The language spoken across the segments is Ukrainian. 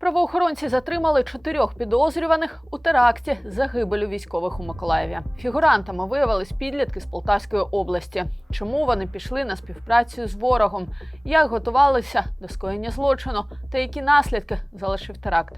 Правоохоронці затримали чотирьох підозрюваних у теракті загибелю військових у Миколаєві. Фігурантами виявились підлітки з Полтавської області. Чому вони пішли на співпрацю з ворогом? Як готувалися до скоєння злочину та які наслідки залишив теракт?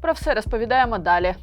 Про все розповідаємо далі.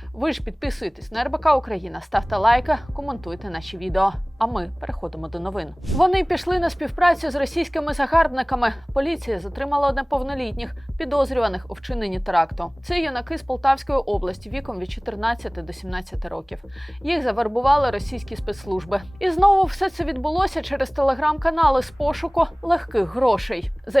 Ви ж підписуйтесь на РБК Україна, ставте лайки, коментуйте наші відео. А ми переходимо до новин. Вони пішли на співпрацю з російськими загарбниками. Поліція затримала неповнолітніх підозрюваних у вчиненні теракту. Це юнаки з Полтавської області віком від 14 до 17 років. Їх завербували російські спецслужби. І знову все це відбулося через телеграм-канали з пошуку легких грошей. За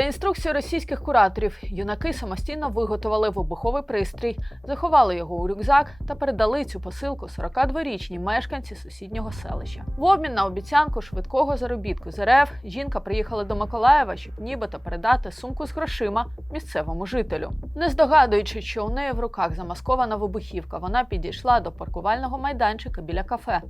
інструкцією російських кураторів, юнаки самостійно виготовили вибуховий пристрій, заховали його у рюкзак та передали цю посилку 42-річній мешканці сусіднього селища. В обмін на обіцянку швидкого заробітку з РФ жінка приїхала до Миколаєва, щоб нібито передати сумку з грошима місцевому жителю. Не здогадуючи, що у неї в руках замаскована вибухівка, вона підійшла до паркувального майданчика біля кафе,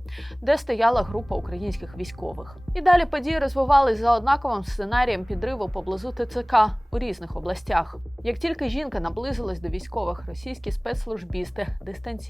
де стояла група українських військових. І далі події розвивались за однаковим сценарієм підриву поблизу ТЦК у різних областях. Як тільки жінка наблизилась до військових, російські спецслужбісти дистанційно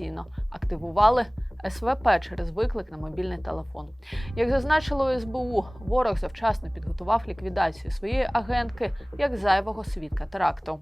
активували СВП через виклик на мобільний телефон. Як зазначило СБУ, ворог завчасно підготував ліквідацію своєї агентки як зайвого свідка теракту.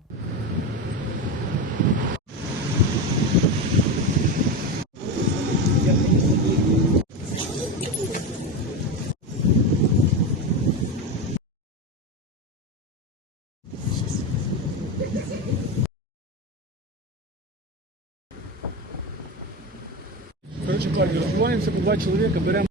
Коротше, парні, розбиваємося по два чоловіка, беремо.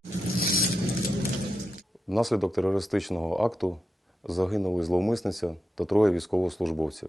Внаслідок терористичного акту загинули зловмисниця та троє військовослужбовців.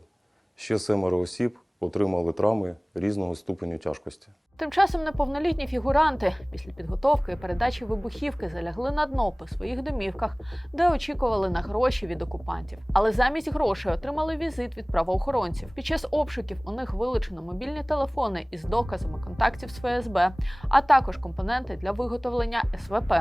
Ще семеро осіб отримали травми різного ступеню тяжкості. Тим часом неповнолітні фігуранти після підготовки і передачі вибухівки залягли на дно по своїх домівках, де очікували на гроші від окупантів. Але замість грошей отримали візит від правоохоронців. Під час обшуків у них вилучено мобільні телефони із доказами контактів з ФСБ, а також компоненти для виготовлення СВП.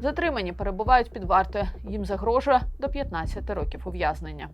Затримані перебувають під вартою. Їм загрожує до 15 років ув'язнення.